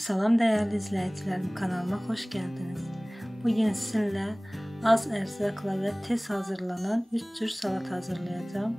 Salam dəyərli izləyicilərim, kanalıma xoş gəldiniz. Bu gün sizinlə az ərzaqla və tez hazırlanan 3 cür salat hazırlayacağam.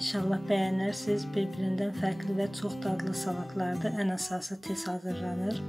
İnşallah bəyənərsiniz. Bir-birindən fərqli və çox dadlı salatlardır. Ən əsası tez hazırlanır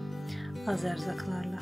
az ərzaqlarla.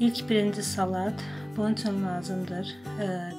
İlk birinci salat bunun üçün lazımdır.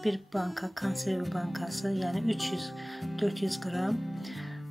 Bir banka konserv bankası, yəni 300-400 qram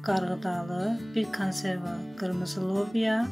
qarğıdalı, bir konserva qırmızı lobya,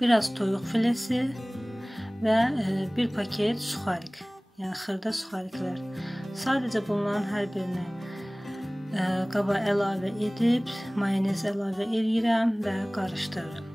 biraz toyuq filesi və e, bir paket suxarik, yəni xırda suxariklər. Sadəcə bunların hər birini e, qaba əlavə edib mayonez əlavə edirəm və qarışdırıram.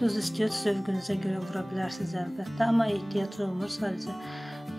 Duz istəyir, zövqünüzə görə vura bilərsiniz əlbəttə, amma ehtiyac olmur. Sadəcə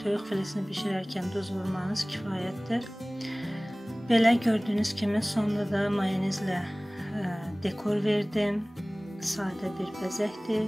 toyuq filesini bişirərkən duz vurmanız kifayətdir. Belə gördüyünüz kimi sonda da mayonezlə ə, e, dekor verdim. Sadə bir bəzəkdir.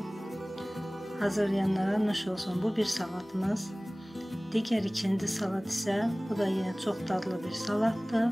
Hazırlayanlara nuş olsun. Bu bir salatımız. Digər ikinci salat isə bu da yenə çox dadlı bir salatdır.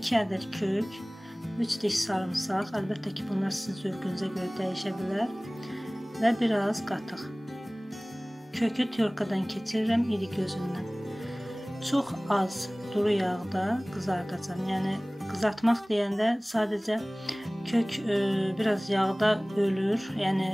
2 ədəd kök, 3 diş sarımsaq, əlbəttə ki, bunlar sizin zövqünüzə görə dəyişə bilər və biraz qatıq. Kökü tyorkadan keçirirəm iri gözündən. Çox az duru yağda qızardacam. Yəni qızartmaq deyəndə sadəcə kök e, biraz yağda ölür. Yəni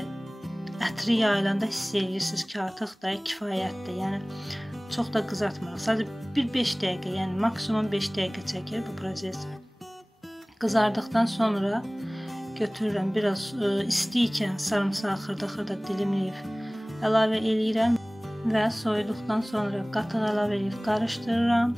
ətri yayılanda hiss edirsiniz ki, artıq da kifayətdir. Yəni çox da qızartmırıq. Sadəcə bir 5 dəqiqə, yəni maksimum 5 dəqiqə çəkir bu proses. Qızardıqdan sonra götürürəm biraz e, isti ikən sarımsağı xırda-xırda dilimləyib əlavə eləyirəm və soyuduqdan sonra qatıq əlavə edib qarışdırıram.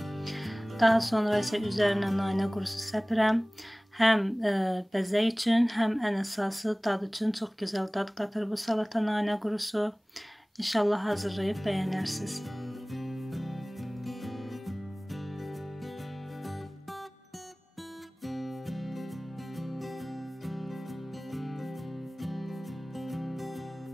Daha sonra isə üzərinə nanə qurusu səpirəm. Həm ə, e, bəzək üçün, həm ən əsası dad üçün çox gözəl dad qatır bu salata nanə qurusu. İnşallah hazırlayıb bəyənərsiniz.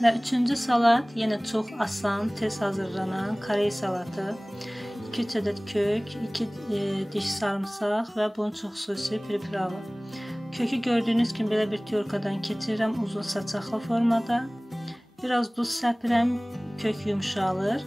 Və üçüncü salat yenə çox asan, tez hazırlanan karey salatı. 2-3 ədəd kök, 2 e, diş sarımsaq və bunun çox xüsusi pripravı. Kökü gördüyünüz kimi belə bir tyorkadan keçirirəm uzun saçaqlı formada. Biraz duz səpirəm, kök yumşalır.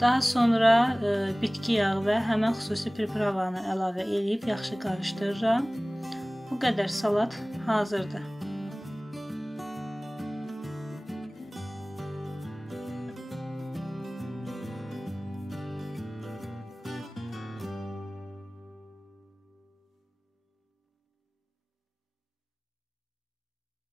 Daha sonra e, bitki yağı və həmin xüsusi pripravanı əlavə edib yaxşı qarışdırıram. Bu qədər salat hazırdır.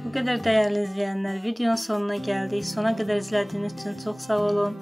Bu qədər dəyərli izləyənlər, videonun sonuna gəldik. Sona qədər izlədiyiniz üçün çox sağ olun.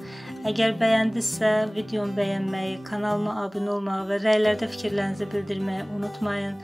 Əgər bəyəndinizsə, videomu bəyənməyi, kanalıma abunə olmağı və rəylərdə fikirlərinizi bildirməyi unutmayın.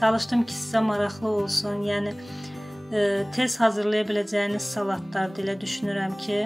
Çalışdım ki, sizə maraqlı olsun. Yəni e, tez hazırlaya biləcəyiniz salatlar dilə düşünürəm ki,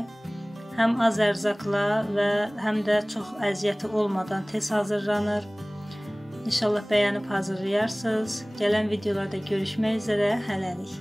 həm az ərzaqla və həm də çox əziyyəti olmadan tez hazırlanır. İnşallah bəyənib hazırlayarsınız. Gələn videolarda görüşmək üzrə. Hələlik.